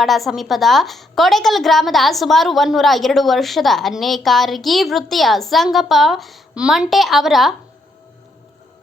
ಪಾಡ ಸಮೀಪದ ಕೊಡೆಕಲ್ ಗ್ರಾಮದ ಸುಮಾರು ಒಂದೂರ ಎರಡು ವರ್ಷದ ನೇಕಾರಿಗಿ ವೃತ್ತಿಯ ಸಂಗಪ್ಪ ಮಂಟೆ ಅವರ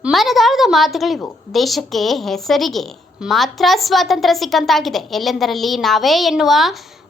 ಮನದಾಳದ ಮಾತುಗಳಿವು. ದೇಶಕ್ಕೆ ಹೆಸರಿಗೆ ಮಾತ್ರ ಸ್ವಾತಂತ್ರ್ಯ ಸಿಕ್ಕಂತಾಗಿದೆ. ಎಲ್ಲೆಂದರಲ್ಲಿ ನಾವೇ ಎನ್ನುವ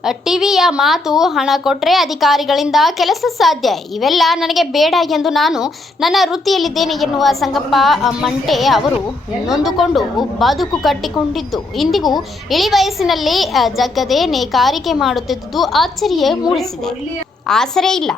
ಟಿವಿಯ ಮಾತು ಹಣ ಕೊಟ್ಟರೆ ಅಧಿಕಾರಿಗಳಿಂದ ಕೆಲಸ ಸಾಧ್ಯ. ಇವೆಲ್ಲ ನನಗೆ ಬೇಡ ಎಂದು ನಾನು ನನ್ನ ವೃತ್ತಿಯಲ್ಲಿದ್ದೇನೆ ಎನ್ನುವ ಸಂಗಪ್ಪ ಮಂಟೆ ಅವರು ನೊಂದುಕೊಂಡು ಬದುಕು ಕಟ್ಟಿಕೊಂಡಿದ್ದು. ಇಂದಿಗೂ ಇಳಿ ವಯಸ್ಸಿನಲ್ಲಿ ಜಗ್ಗದೆ ನೇಕಾರಿಕೆ ಮಾಡುತ್ತಿದ್ದುದು ಆಶ್ಚರ್ಯ ಮೂಡಿಸಿದೆ. ಆಸರೆ ಇಲ್ಲ.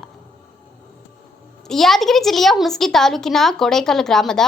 ಯಾದಗಿರಿ ಜಿಲ್ಲೆಯ ಹುಣಸ್ಗಿ ತಾಲೂಕಿನ ಕೊಡೇಕಲ್ ಗ್ರಾಮದ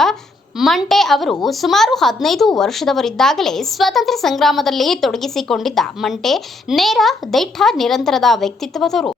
ಮಂಟೆ ಅವರು ಸುಮಾರು ಹದಿನೈದು ವರ್ಷದವರಿದ್ದಾಗಲೇ ಸ್ವಾತಂತ್ರ್ಯ ಸಂಗ್ರಾಮದಲ್ಲಿ ತೊಡಗಿಸಿಕೊಂಡಿದ್ದ ಮಂಟೆ ನೇರ ದಿಟ್ಟ ನಿರಂತರದ ವ್ಯಕ್ತಿತ್ವದವರು.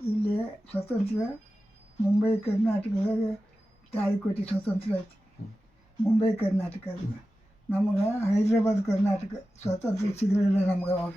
ಇಲ್ಲಿ ಸ್ವತಂತ್ರ ಮುಂಬೈ ಕರ್ನಾಟಕದಾಗ ತಾಳಿಕೋಟೆ ಸ್ವತಂತ್ರ ಐತಿ ಮುಂಬೈ ಕರ್ನಾಟಕ ನಮಗೆ ಹೈದ್ರಾಬಾದ್ ಕರ್ನಾಟಕ ಸ್ವತಂತ್ರ ಸಿಗಲಿಲ್ಲ ನಮ್ಗೆ ಅವಾಗ.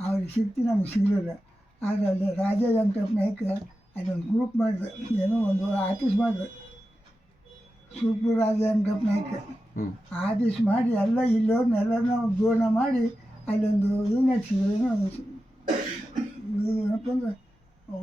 ಅವ್ರಿಗೆ ಸಿಕ್ತಿ ನಮ್ಗೆ ಸಿಗಲಿಲ್ಲ. ಆದರೆ ಅಲ್ಲಿ ರಾಜ ವೆಂಕಟಪ್ಪ ನಾಯ್ಕ ಅದೊಂದು ಗ್ರೂಪ್ ಮಾಡಿದೆ. ಏನೋ ಒಂದು ಆಫೀಸ್ ಮಾಡಿದೆ. ಸೂಪರ್ ರಾಜ ವೆಂಕಟಪ್ಪ ನಾಯ್ಕ ಆಫೀಸ್ ಮಾಡಿ ಎಲ್ಲ ಇಲ್ಲೋರ್ನ ಎಲ್ಲರನ್ನ ಜೋಡಣೆ ಮಾಡಿ ಅಲ್ಲೊಂದು ಇದು ಏನಪ್ಪ ಅಂದ್ರೆ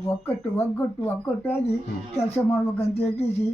ಒಕ್ಕಟ್ಟು ಒಗ್ಗಟ್ಟು ಒಕ್ಕಟ್ಟಾಗಿ ಕೆಲಸ ಮಾಡ್ಬೇಕಂತ ಹೇಳಿಸಿ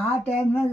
ಆ ಟೈಮ್ನಾಗ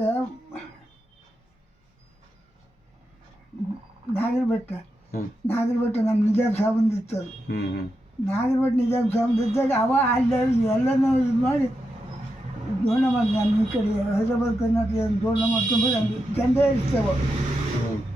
ನಾಗರ ಬೆಟ್ಟ ನಾಗರ ಬೆಟ್ಟ ನಮ್ಮ ನಿಜಾಮ್ ಸಾಬಂದಿತ್ತು ಅದು. ನಾಗರ ಬೆಟ್ಟ ನಿಜಾಮ್ ಸಾಬಂದಿದ್ದಾಗ ಅವ ಅಲ್ಲಿ ಎಲ್ಲನೂ ಇದು ಮಾಡಿ ಜೋಡಣೆ ಮಾಡಿ ನಮ್ಮ ಈ ಕಡೆ ಹೈದರಾಬಾದ್ ಕರ್ನಾಟಕ ದೋಣ ಮಾಡ್ಕೊಂಡು ಅಲ್ಲಿ ಗಂಡ ಇರ್ತೇವೆ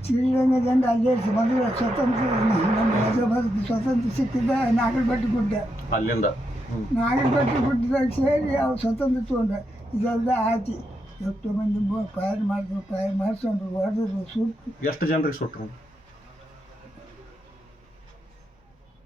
ಶ್ರೀರಂಗ ಗಂಡ ಅಲ್ಲೇ ಇರ್ತದೆ ಮೊದಲು ಸ್ವತಂತ್ರ ನಮ್ಮ ಹೈದರಾಬಾದ್ ಸ್ವತಂತ್ರ ಸಿಕ್ಕಿದ್ದ ನಾಗರ ಬೆಟ್ಟ ಗುಡ್ಡ. ಅಲ್ಲಿಂದ. ನಾಗರಬೆಟ್ಟ ಗುಡ್ಡದಾಗ ಸೇರಿ ಅವ್ರು ಸ್ವತಂತ್ರ ತೊಗೊಂಡೆ. ಇದೆಲ್ಲ ಆಯ್ತು ಎಷ್ಟು ಮಂದಿ ಫೈರ್ ಮಾಡಿದ್ರು ಫೈರ್ ಮಾಡಿಸ್ಕೊಂಡ್ರು ಹೊಡೆದ್ರು ಸುಟ್ಟು. ಎಷ್ಟು ಜನರಿಗೆ ಸುಟ್ಟರು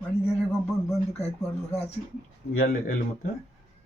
ಒಡಿಗೆರೆಗೆ ಒಬ್ಬನು ಬಂದು ಕಾಯ್ಕೊಂಡು ರಾತ್ರಿ ಎಲ್ಲಿ ಎಲ್ಲಿ ಮತ್ತೆ?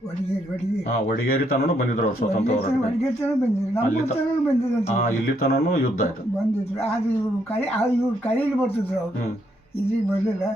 ಒಡಿಗೇರಿ ಒಡಿಗೇರಿ ಹಾ ವಡಿಗೇರಿ ತನೂ ಬಂದಿದ್ರು ಅವ್ರು ಸ್ವತಂತ್ರ ಹೋರಾಟ ಒಡಿಗೇರಿ ತನಕ ಬಂದಿದ್ರು. ನಮ್ಮ ತನಕ ಬಂದಿದ್ರು ಹಾ ಇಲ್ಲಿ ತನೂ ಯುದ್ಧ ಆಯ್ತು. ಬಂದಿದ್ರು. ಆದ್ರೆ ಇವರು ಕೈ ಇವ್ರು ಕೈಯಲ್ಲಿ ಬರ್ತಿದ್ರು ಅವ್ರು. ಇಲ್ಲಿ ಇದ್ರಿಗೆ ಬರಲಿಲ್ಲ.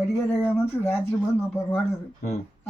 ಒಡಿಗೆರೆಗೆ ಬಂತು ರಾತ್ರಿ ಬಂದು ಒಬ್ಬರು ಮಾಡಿದ್ರು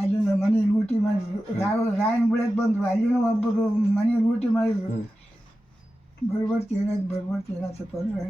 ಅಲ್ಲಿಂದ ಮನೆ ಊಟಿ ಮಾಡಿದ್ರು. ರಾವ ರಾಯನ ಬೆಳಗ್ಗೆ ಬಂದರು. ಅಲ್ಲಿನ ಒಬ್ಬರು ಮನೆ ಊಟಿ ಮಾಡಿದ್ರು. ಬರ್ಬರ್ತಿ ಏನಾಯ್ತು ಬರ್ಬರ್ತಿ ಏನಾಯ್ತಪ್ಪ ಅಂದ್ರೆ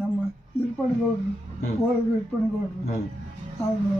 ನಮ್ಮ ಇರ್ಪಣ್ಗೌಡ್ರು ಹೋಳಿಗೆ ಇರ್ಪಣ್ಗೌಡ್ರು ಅವರು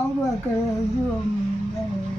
ಅವರು ಆ ಕಡೆ ಇದು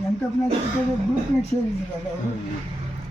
ವೆಂಕಪ್ಪನಾಗ ಕಡೆ ಗ್ರೂಪ್ನಾಗ ಸೇರಿದ್ರಲ್ಲ ಅವರು.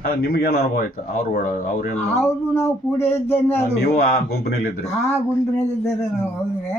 ಅಲ್ಲ ನಿಮ್ಗೇನು ಅನುಭವ ಆಯ್ತು? ಅವ್ರ ಅವ್ರೇನು ಅವರು ನಾವು ಕೂಡ ಇದ್ದಂಗ ಅದು. ನೀವು ಆ ಗುಂಪಿನಲ್ಲಿ ಇದ್ರಿ. ಆ ಗುಂಪಿನಾಗಿದ್ದಾರೆ ನಾವು ಅವ್ರಿಗೆ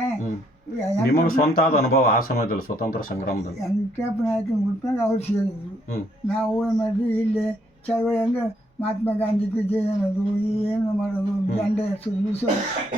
ನಿಮಗೆ ಸ್ವಂತ ಆದ ಅನುಭವ ಆ ಸಮಯದಲ್ಲಿ ಸ್ವತಂತ್ರ ಸಂಗ್ರಾಮದಲ್ಲಿ? ವೆಂಕಟಪ್ಪ ನಾಯಕನ ಗುಂಪಿನಾಗ ಅವ್ರು ಸೇರಿದ್ರು. ನಾವು ಏನು ಮಾಡಿದ್ವಿ ಇಲ್ಲಿ ಚಳವಳಿ ಅಂದ್ರೆ ಮಹಾತ್ಮ ಗಾಂಧಿ ಪೂಜೆ ಏನದು ಏನು ಮಾಡೋದು ದಂಡ ಎರ್ಸೋದು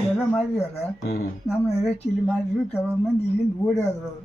ಎಲ್ಲ ಹ್ಮ್. ನಮ್ಮ ಅರೆಸ್ಟ್ ಇಲ್ಲಿ ಮಾಡಿದ್ರು ಕೆಲವು ಮಂದಿ ಇಲ್ಲಿಂದ ಓಡ್ಯಾದ್ರು ಅವರು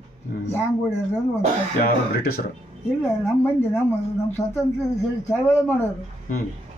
ಓಡಿ ಓಡ್ಯಾದ್ರು ಅಂದ್ರೆ ಒಂದು ಯಾರು ಬ್ರಿಟಿಷರು? ಇಲ್ಲ ನಮ್ಮ ಮಂದಿ ನಮ್ಮ ನಮ್ಮ ಸ್ವಾತಂತ್ರ್ಯ ಹೇಳಿ ಚಳವಳಿ ಮಾಡೋರು.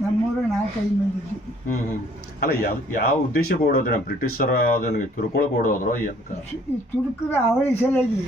ನಮ್ಮೂರಾಗ ನಾಲ್ಕೈದು ಮಂದಿ ಇದ್ವಿ. ಹ್ಮ್ ಅಲ್ಲ ಯಾವ ಯಾವ ಉದ್ದೇಶ ಕೊಡೋದ್ರೆ ಬ್ರಿಟಿಷರ ಅದನ್ನ ಕಿರುಕುಳಕ್ಕೆ ಓಡೋದ್ರು ಏನಕ್ಕ ಈ ತುರ್ಕರು ಅವಳಿ ಸಲಾಗಿ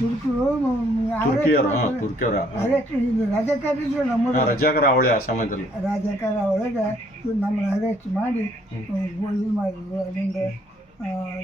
ತುರ್ಕರು ತುರ್ಕಿಯರು ಹಾ ತುರ್ಕಿಯರ ಇದ್ರು ನಮ್ಮ ರಜಾಕರ ಅವಳಿ ಆ ಸಮಯದಲ್ಲಿ. ರಾಜಕಾರ ಅವಳಿಗೆ ನಮ್ಮನ್ನ ಅರೆಸ್ಟ್ ಮಾಡಿ ಇದು ಮಾಡಿದ್ರು ಅದರಿಂದ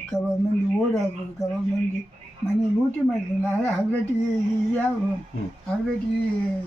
ಕೆಲವು ಮಂದಿ ಓಡೋದ್ರು ಕೆಲವು ಮಂದಿ ಮನೆ ಲೂಟಿ ಮಾಡಿದ್ರು. ನಾಳೆ ಹಗಲಟ್ಟಿಗೆ ಯಾವ ಹ್ಮ್. ಹಗಲಟ್ಟಿಗೆ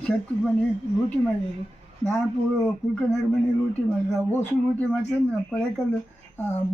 ಶೆಟ್ಟ ಮನೆ ಲೂಟಿ ಮಾಡಿದರು. ನಾನು ಪೂರ್ವ ಕುಲ್ಕರ್ಣರ ಮನೆ ಲೂಟಿ ಮಾಡಿದ್ರು. ಆ ಓಸು ಲೂಟಿ ಮಾಡ್ಕೊಂಡು ಪಳೆಕಲ್ಲು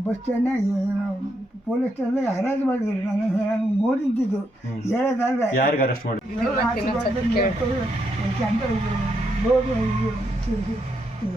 ಬಸ್ ಸ್ಟ್ಯಾಂಡ್ನಾಗ ಪೊಲೀಸ್ ಸ್ಟ್ಯಾಂಡ್ನಾಗ ಹರಾಜು ಮಾಡಿದ್ರು. ನಾನು ನಾನು ನೋಡಿದ್ದಿದ್ದು ಹೇಳೋದಲ್ಲ ಯಾರಿಗೆ ಅರೆಸ್ಟ್ ಮಾಡಿ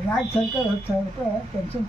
ರಾಜ್ಯ ಸರ್ಕಾರ ಹತ್ತು ಸಾವಿರ ರೂಪಾಯಿ ಪೆನ್ಷನ್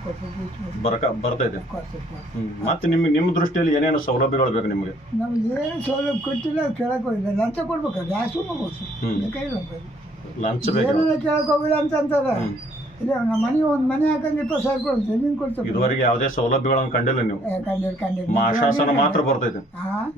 ಬರಕ ಬರ್ತೈತೆ ಇದೆ ಮತ್ತೆ ನಿಮ್ಗೆ ನಿಮ್ಮ ದೃಷ್ಟಿಯಲ್ಲಿ ಏನೇನು ಸೌಲಭ್ಯಗಳು ಬೇಕು ನಿಮಗೆ? ನಮ್ಗೆ ಏನು ಸೌಲಭ್ಯ ಕೊಟ್ಟಿಲ್ಲ ಅದು ಕೇಳಕ್ಕೆ ಹೋಗಿಲ್ಲ. ಲಂಚ ಕೊಡ್ಬೇಕು? ಗ್ಯಾಸು ಲಂಚ ಹ್ಮ್. ಬೇಕಾಗಿಲ್ಲ ಲಂಚ ಬೇಕು? ಕೇಳಕ್ಕೆ ಹೋಗಿಲ್ಲ ಅಂತ ಅಂತಾರೆ. ಹ್ಮ್. ಇಲ್ಲ ನಮ್ಮ ಮನೆ ಒಂದು ಮನೆ ಹಾಕಂದ್ರೆ ಇಪ್ಪತ್ತು ಸಾವಿರ ಕೊಡ್ತೀವಿ ನೀನು ಕೊಡ್ತೀವಿ ಇದುವರೆಗೆ ಯಾವುದೇ ಸೌಲಭ್ಯಗಳನ್ನು ಕಂಡಿಲ್ಲ ನೀವು. ಕಂಡಿಲ್ಲ ಕಂಡಿಲ್ಲ. ಮಾಶಾಸನ ಮಾತ್ರ ಬರ್ತೈತೆ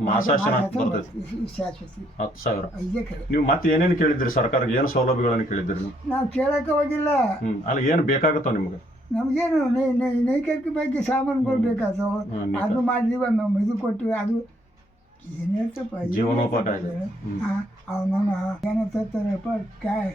ಮಾಸಾಸನ ಬರ್ತೈತೆ ಶಾಶ್ವತಿ. ಹತ್ತು ಸಾವಿರ. ಇದೇ ಕರೆ ನೀವು ಮತ್ತೆ ಏನೇನು ಕೇಳಿದ್ರಿ ಸರ್ಕಾರಕ್ಕೆ? ಏನು ಸೌಲಭ್ಯಗಳನ್ನು ಕೇಳಿದ್ರಿ ನೀವು? ನಾವು ಕೇಳಕ್ಕೆ ಹೋಗಿಲ್ಲ. ಹ್ಮ್ ಅಲ್ಲ ಏನು ಬೇಕಾಗತ್ತವ ನಿಮ್ಗೆ? ನಮಗೇನು ನೈಕೈಕ ಬಗ್ಗೆ ಸಾಮಾನುಗಳು ಬೇಕಾದವು. ಅದು ಮಾಡಿದ್ವಿ ನಮ್ಮ ಇದು ಕೊಟ್ಟಿವಿ ಅದು ಏನು ಹೇಳ್ತಪ್ಪ ಜೀವನೋಪಾಯ. ಅವನ ಏನೋ ತರ್ತಾರಪ್ಪ ಕಾಯ್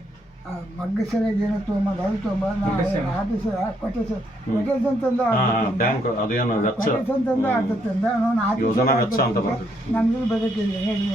ಆ ಮಗ್ಗ ಸರಿಯಾಗಿ ಏನೋ ತೊಗೊಂಬಂದು ಅದು ತೊಗೊಂಬಂದು ಆಫೀಸ್ ಕೊಟೇಶನ್ ಕೊಟೇಶನ್ ತಂದು ಹಾ ಆಗ್ತದೆ ಬ್ಯಾಂಕ್ ಅದೇನು ವೆಚ್ಚ. ಕೊಟೇಶನ್ ತಂದು. ಆಗ್ತದೆ ನಾನು ಯೋಜನಾ ವೆಚ್ಚ ಅಂತ ಬರ್ತದೆ. ನಮ್ದು ಬದುಕಿಲ್ಲ ಹೇಳಿ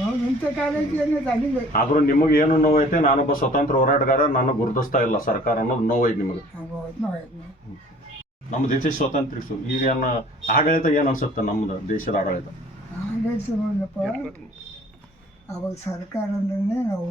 ಕಾಲೇಜ್ ಏನೈತೆ ಅಲ್ಲಿಂದ ಆದ್ರೂ ನಿಮಗೆ ಏನು ನೋವೈತೆ? ನಾನೊಬ್ಬ ಸ್ವತಂತ್ರ ಹೋರಾಟಗಾರ. ನಾನು ಗುರುತಿಸ್ತಾ ಇಲ್ಲ ಸರ್ಕಾರ ಅನ್ನೋದು ನೋವೈತೆ ನಿಮಗೆ. ನಮ್ಮ ದೇಶ ಸ್ವಾತಂತ್ರ್ಯ ಈಗ ಏನು ಆಡಳಿತ ಏನು ಅನ್ಸುತ್ತೆ ನಮ್ದು ದೇಶದ ಆಡಳಿತ? ಆಡಳಿತ ನೋಡಪ್ಪ ಅವಾಗ ಸರ್ಕಾರ ಅಂದ್ರೆ ನಾವು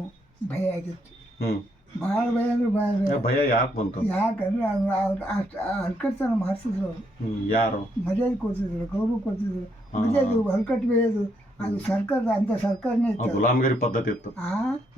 ಭಯ ಆಗಿತ್ತು. ಹ್ಮ್. ಭಾಳ ಭಯ ಅಂದ್ರೆ ಭಾಳ ಭಯ. ಭಯ ಯಾಕೆ ಬಂತು? ಯಾಕಂದ್ರೆ ಅದು ಅಷ್ಟು ಹಲ್ಕಟ್ಟತನ ಮಾಡಿಸಿದ್ರು ಅವರು. ಯಾರು? ಮಜಾ ಕೊಡ್ತಿದ್ರು ಗೌರವ ಕೊಡ್ತಿದ್ರು ಮಜಾದು ಹಲ್ಕಟ್ಟು ಬೇಯೋದು ಅದು ಸರ್ಕಾರದ ಅಂತ ಸರ್ಕಾರನೇ ಇತ್ತು. ಗುಲಾಮಗಿರಿ ಪದ್ಧತಿ ಇತ್ತು. ಆ?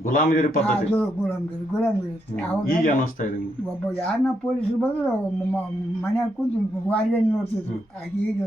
ಗುಲಾಮಗಿರಿ ಪದ್ಧತಿ. ಅದು ಗುಲಾಮಗಿರಿ ಗುಲಾಮಗಿರಿ ಈಗ ಅನ್ನಿಸ್ತಾ ಇದೆ? ಒಬ್ಬ ಯಾರನ್ನ ಪೊಲೀಸರು ಬಂದ್ರು ಮನ್ಯಾಗ ಕುಂತು ವಾರಿಗಂಡು ನೋಡ್ತಿದ್ರು. ಈಗ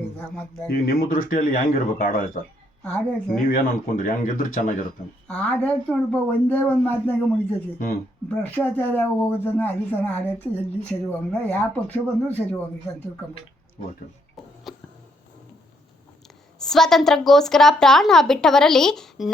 ಇದೆ ಮತ್ತೆ ಈಗ ನಿಮ್ಮ ದೃಷ್ಟಿಯಲ್ಲಿ ಹೆಂಗಿರ್ಬೇಕು ಆಡಳಿತ? ಆಡಳಿತ ನೀವ್ ಏನ್ ಅನ್ಕೊಂಡ್ರಿ ಹೆಂಗಿದ್ರೆ ಚೆನ್ನಾಗಿರುತ್ತೆ ಆಡಳಿತ ನೋಡಪ್ಪ ಒಂದೇ ಒಂದು ಮಾತಿನಾಗ ಮುಗಿತೈತಿ. ಭ್ರಷ್ಟಾಚಾರ ಯಾವ ಹೋಗುತ್ತಾನ ಅಲ್ಲಿ ತನ ಆಡಳಿತ ಎಲ್ಲಿ ಸರಿ ಹೋಗಲ್ಲ ಯಾವ ಪಕ್ಷ ಬಂದರೂ ಸರಿ ಹೋಗಲ್ಲ ಅಂತ ತಿಳ್ಕೊಂಬೋದು. ಓಕೆ. ಸ್ವಾತಂತ್ರ್ಯಕ್ಕೋಸ್ಕರ ಪ್ರಾಣ ಬಿಟ್ಟವರಲ್ಲಿ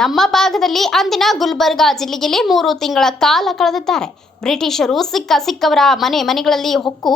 ನಮ್ಮ ಭಾಗದಲ್ಲಿ ಅಂದಿನ ಗುಲ್ಬರ್ಗಾ ಜಿಲ್ಲೆಯಲ್ಲಿ ಮೂರು ತಿಂಗಳ ಕಾಲ ಕಳೆದಿದ್ದಾರೆ. ಬ್ರಿಟಿಷರು ಸಿಕ್ಕ ಸಿಕ್ಕವರ ಮನೆ ಮನೆಗಳಲ್ಲಿ ಹೊಕ್ಕು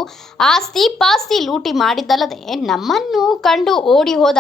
ಆಸ್ತಿ ಪಾಸ್ತಿ ಲೂಟಿ ಮಾಡಿದ್ದಲ್ಲದೆ ನಮ್ಮನ್ನು ಕಂಡು ಓಡಿ ಹೋದ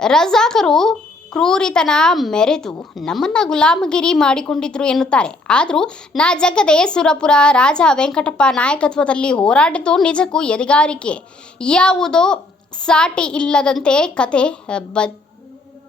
ರಜಾಕರು ಕ್ರೂರಿತನ ಮೆರೆದು ನಮ್ಮನ್ನ ಗುಲಾಮಗಿರಿ ಮಾಡಿಕೊಂಡಿದ್ರು ಎನ್ನುತ್ತಾರೆ. ಆದರೂ ನಾ ಜಗದೆ ಸುರಪುರ, ರಾಜ ವೆಂಕಟಪ್ಪ ನಾಯಕತ್ವದಲ್ಲಿ ಹೋರಾಡಿದ್ದು ನಿಜಕ್ಕೂ ಎದೆಗಾರಿಕೆ. ಯಾವುದೋ ಸಾಟಿ ಇಲ್ಲದಂತೆ ಕತೆ ಬ,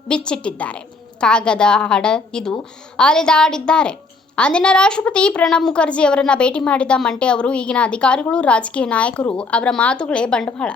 ಬಿಚ್ಚಿಟ್ಟಿದ್ದಾರೆ. ಕಾಗದ, ಹಡ, ಇದು ಅಲೆದಾಡಿದ್ದಾರೆ. ಅಂದಿನ ರಾಷ್ಟ್ರಪತಿ ಪ್ರಣಬ್ ಮುಖರ್ಜಿ ಅವರನ್ನ ಭೇಟಿ ಮಾಡಿದ ಮಂಟೆ ಅವರು, ಈಗಿನ ಅಧಿಕಾರಿಗಳು, ರಾಜಕೀಯ ನಾಯಕರು ಅವರ ಮಾತುಗಳೇ ಬಂಡವಾಳ.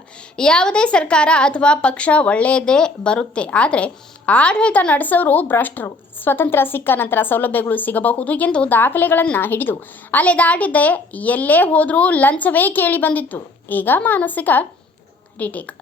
ಯಾವುದೇ ಸರ್ಕಾರ ಅಥವಾ ಪಕ್ಷ ಒಳ್ಳೆಯದೇ ಬರುತ್ತೆ. ಆದರೆ ಆಡಳಿತ ನಡೆಸೋರು ಭ್ರಷ್ಟರು. ಸ್ವತಂತ್ರ ಸಿಕ್ಕ ನಂತರ ಸೌಲಭ್ಯಗಳು ಸಿಗಬಹುದು ಎಂದು ದಾಖಲೆಗಳನ್ನು ಹಿಡಿದು ಅಲೆದಾಡಿದ್ದೆ ಎಲ್ಲೇ ಹೋದರೂ ಲಂಚವೇ ಕೇಳಿ ಬಂದಿತ್ತು. ಈಗ ಮಾನಸಿಕ ರಿಟೇಕ್.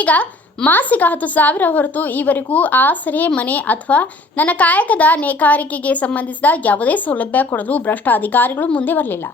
ಈಗ ಮಾಸಿಕ ಹತ್ತು ಸಾವಿರ ಹೊರತು ಈವರೆಗೂ ಆಸರೆ ಮನೆ ಅಥವಾ ನನ್ನ ಕಾಯಕದ ನೇಕಾರಿಕೆಗೆ ಸಂಬಂಧಿಸಿದ ಯಾವುದೇ ಸೌಲಭ್ಯ ಕೊಡಲು ಭ್ರಷ್ಟ ಅಧಿಕಾರಿಗಳು ಮುಂದೆ ಬರಲಿಲ್ಲ.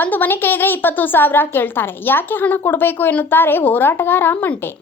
ಒಂದು ಮನೆ ಕೇಳಿದರೆ ಇಪ್ಪತ್ತು ಸಾವಿರ ಕೇಳ್ತಾರೆ. ಯಾಕೆ ಹಣ ಕೊಡಬೇಕು ಎನ್ನುತ್ತಾರೆ ಹೋರಾಟಗಾರ ಮಂಟೆ.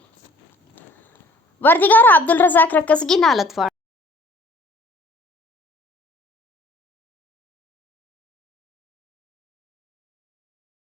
ವರದಿಗಾರ ಅಬ್ದುಲ್ ರಜಾಕ್ ರಕ್ಕಸಗಿ ನಾಲತ್ವಾಡ್.